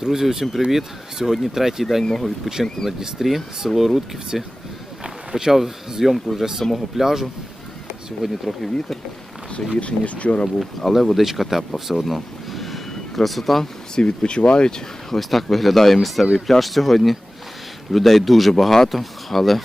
Друзі, усім привіт! Сьогодні третій день мого відпочинку на Дністрі, село Рудківці. Почав зйомку вже з самого пляжу. Сьогодні трохи вітер, все гірше, ніж вчора був, але водичка тепла все одно. Красота, всі відпочивають. Ось так виглядає місцевий пляж сьогодні. Людей дуже багато, але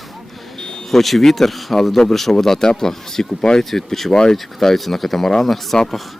хоч і вітер, але добре, що вода тепла. Всі купаються, відпочивають, катаються на катамаранах, сапах,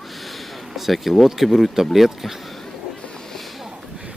всякі лодки беруть, таблетки.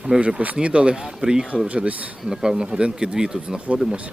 Ми вже поснідали, приїхали вже десь, напевно, годинки дві тут знаходимося.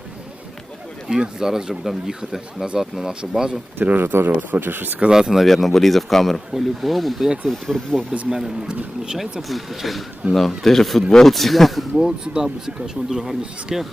І зараз вже будемо їхати назад на нашу базу. Сережа теж от хоче щось сказати, напевно, бо лізе в камеру. По-любому, то як це тепер блог без мене не виходить по відпочинку? Ну, ти же в футболці. Я футбол сюди, бо всі кажуть, що вони дуже гарні соски.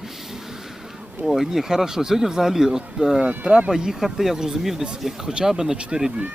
Ой, ні, хорошо. Сьогодні взагалі от, е, треба їхати, я зрозумів, десь як хоча б на 4 дні.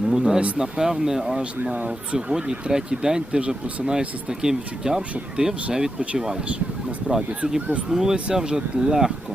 Ну. Десь, напевне, аж на сьогодні, третій день, ти вже просинаєшся з таким відчуттям, що ти вже відпочиваєш. Насправді, сьогодні проснулися вже легко,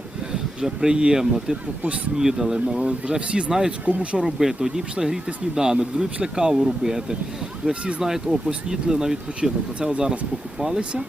вже приємно, ти поснідали, ну, вже всі знають, кому що робити. Одні пішли гріти сніданок, другі пішли каву робити. Вже всі знають, о, поснідали на відпочинок. Оце от зараз покупалися.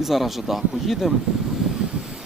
І зараз вже да, поїдемо.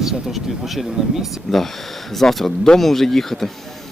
Ще трошки відпочинемо на місці. Да. Завтра додому вже їхати.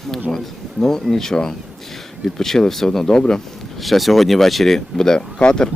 На жаль. От. Ну нічого. Відпочили все одно добре. Ще сьогодні ввечері буде катер.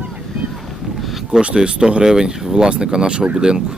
Коштує 100 гривень власника нашого будинку.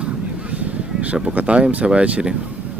Ще покатаємося ввечері.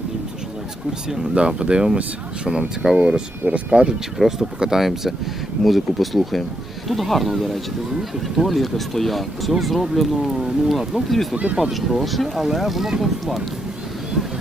Подивимося, що за екскурсія. Да, подивимося, що нам цікаво роз- розкажуть, чи просто покатаємося, музику послухаємо. Тут гарно, до речі, ти замітив, туалети стоять. Все зроблено, ну ладно. Ну, звісно, ти платиш гроші, але воно просто варто.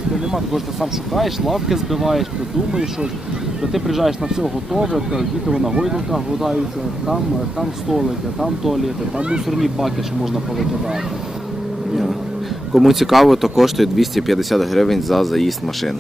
Тобто нема такого, що ти сам шукаєш, лавки збиваєш, придумаєш щось. То ти приїжджаєш на все готове, діти на гойдалках гудаються, там, там столики, там туалети, там мусорні баки, що можна повикидати. Кому цікаво, то коштує 250 гривень за заїзд машин.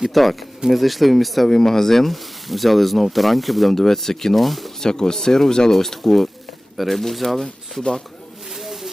І так, ми зайшли в місцевий магазин, взяли знову тараньки, будемо дивитися кіно, всякого сиру взяли, ось таку рибу взяли, судак.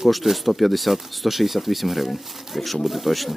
Коштує 150-168 гривень, якщо бути точно.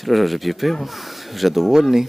Сережа вже п'є пиво, вже довольний.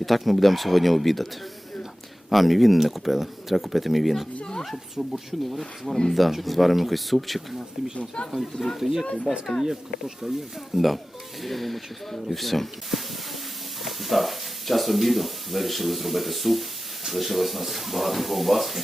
І так ми будемо сьогодні обідати. А, мівіни не купили. Треба купити мівіну. Ну, Щоб, щоб борщу не варити, зваримо Да, супчик. зваримо якийсь супчик. У нас тим більше у нас останні продукти є, ковбаска є, картошка є. Да. Чисто І все. Так, час обіду. Вирішили зробити суп. Лишилось у нас багато ковбаски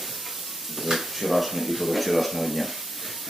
з вчорашнього і позавчорашнього дня.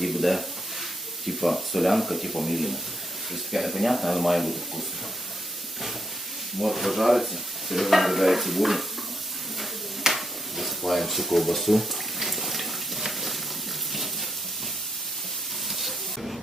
І буде типа солянка, типа мівіна. Щось таке непонятне, але має бути вкусно. Морква пожариться, Сережа нарізає цибулю. Засипаємо всю ковбасу.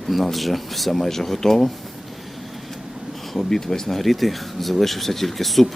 У нас вже все майже готово. Обід весь нагрітий, залишився тільки суп.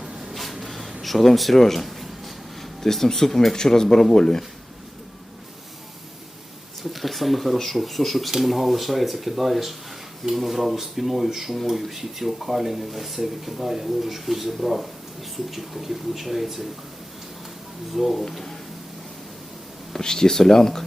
Що там, Сережа? Ти з тим супом, як вчора з бараболею. Це так само хорошо. Все, що після мангала лишається, кидаєш, і воно зразу спіною, шумою, всі ці окаліни, весь це викидає, ложечку зібрав, і супчик такий виходить, як золото. Почти солянка.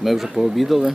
Ми вже пообідали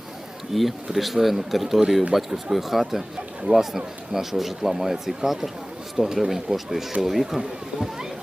і прийшли на територію батьківської хати. Власник нашого житла має цей катер. 100 гривень коштує з чоловіка.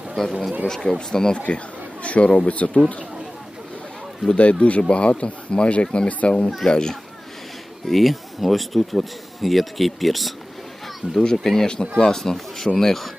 Покажу вам трошки обстановки, що робиться тут. Людей дуже багато, майже як на місцевому пляжі. І ось тут от є такий пірс. Дуже, звісно, класно, що в них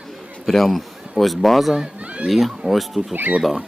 прям ось база і ось тут от вода.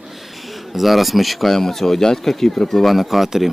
Зараз ми чекаємо цього дядька, який припливе на катері.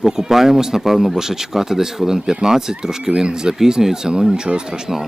Покупаємось, напевно, бо ще чекати десь хвилин 15, трошки він запізнюється, ну нічого страшного.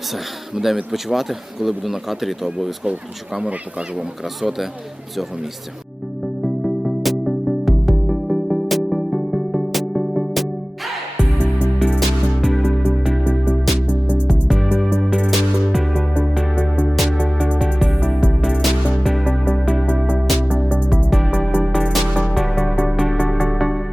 Все, будемо відпочивати. Коли буду на катері, то обов'язково включу камеру, покажу вам красоти цього місця.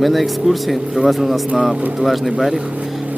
Ми на екскурсії привезли нас на протилежний берег.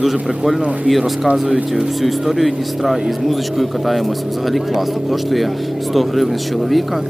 Дуже прикольно і розказують всю історію Дністра і з музичкою катаємося. Взагалі класно. Коштує 100 гривень з чоловіка.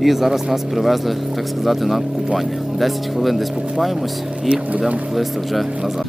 І зараз нас привезли, так сказати, на купання. 10 хвилин десь покупаємось і будемо плисти вже назад.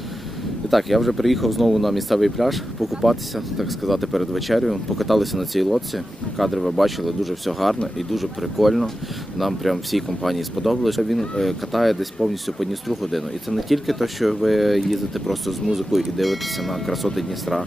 І так, я вже приїхав знову на місцевий пляж покупатися, так сказати, перед вечерею. Покаталися на цій лодці. Кадри ви бачили, дуже все гарно і дуже прикольно. Нам прям всій компанії сподобалось. Він е, катає десь повністю по Дністру годину. І це не тільки те, що ви їздите просто з музикою і дивитеся на красоти Дністра,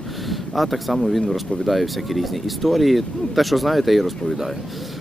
а так само він розповідає всякі різні історії. Ну, те, що знаєте, і розповідає.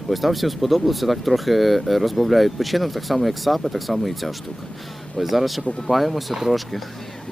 Ось нам всім сподобалося, так трохи е, розбавляє відпочинок, так само як сапи, так само і ця штука. Ось зараз ще покупаємося трошки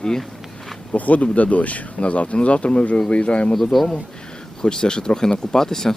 і Походу буде дощ на завтра. Ну, завтра ми вже виїжджаємо додому. Хочеться ще трохи накупатися,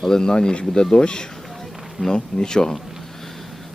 але на ніч буде дощ. Ну, нічого.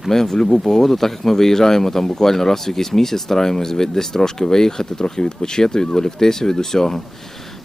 Ми в будь-яку погоду, так як ми виїжджаємо там буквально раз в якийсь місяць, стараємось десь трошки виїхати, трохи відпочити, відволіктися від усього,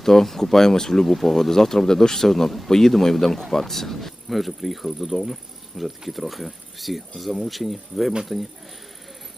то купаємось в будь-яку погоду. Завтра буде дощ, все одно поїдемо і будемо купатися. Ми вже приїхали додому, вже такі трохи всі замучені, вимотані.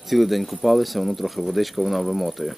Цілий день купалися, воно трохи водичка вона вимотує.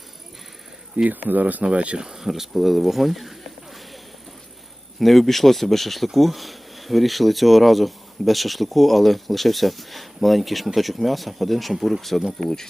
І зараз на вечір розпалили вогонь. Не обійшлося без шашлику. Вирішили цього разу без шашлику, але лишився маленький шматочок м'яса, один шампурик все одно вийде.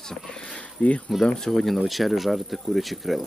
І будемо сьогодні на вечерю жарити курячі крила.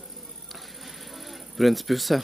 В принципі, все.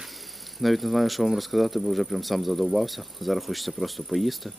Навіть не знаю, що вам розказати, бо вже прям сам задовбався. Зараз хочеться просто поїсти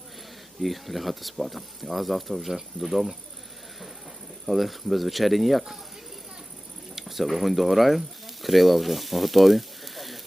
і лягати спати. А завтра вже додому. Але без вечері ніяк. Все, вогонь догорає, крила вже готові,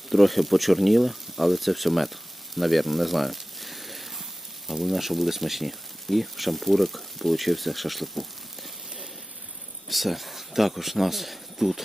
трохи почорніли, але це все мед, навірно, не знаю. Головне, що були смачні. І шампурик получився шашлику. Все. Також у нас тут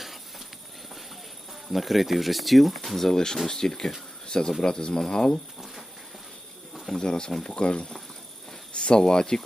накритий вже стіл, залишилось тільки все забрати з мангалу. Зараз вам покажу салатик.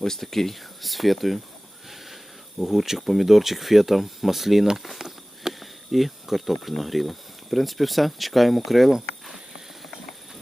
Ось такий з фетою огурчик, помідорчик, фета, масліна і картоплю нагріли. В принципі, все. Чекаємо крила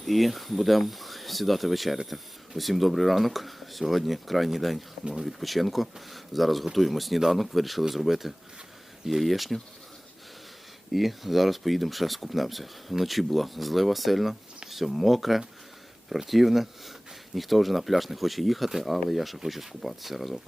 і будемо сідати вечеряти. Усім добрий ранок. Сьогодні крайній день мого відпочинку. Зараз готуємо сніданок, вирішили зробити яєчню. І зараз поїдемо ще скупнемося. Вночі була злива сильна, все мокре, противне. Ніхто вже на пляж не хоче їхати, але я ще хочу скупатися разок.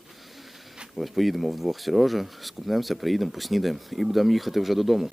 Ось поїдемо вдвох з Сережею, скупнемося, приїдемо, поснідаємо і будемо їхати вже додому.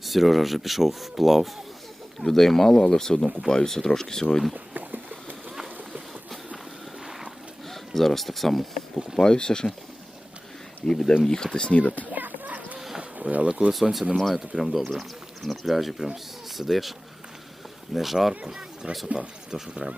Сережа вже пішов вплав. Людей мало, але все одно купаюся трошки сьогодні. Зараз так само покупаюся ще і будемо їхати снідати. Ой, але коли сонця немає, то прям добре. На пляжі прям сидиш, не жарко, красота, то що треба.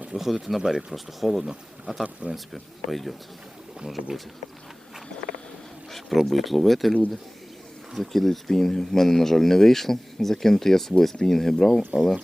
От, виходити на берег просто холодно, а так, в принципі, пойдет. Може бути. Пробують ловити люди, закидують спінінги. В мене, на жаль, не вийшло закинути. Я з собою спінінги брав, але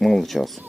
мало часу.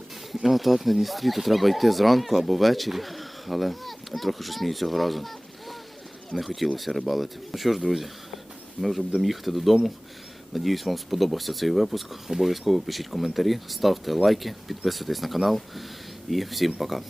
А так на Дністрі то треба йти зранку або ввечері, але трохи щось мені цього разу не хотілося рибалити. Ну що ж, друзі, ми вже будемо їхати додому. Надіюсь, вам сподобався цей випуск. Обов'язково пишіть коментарі, ставте лайки, підписуйтесь на канал і всім пока.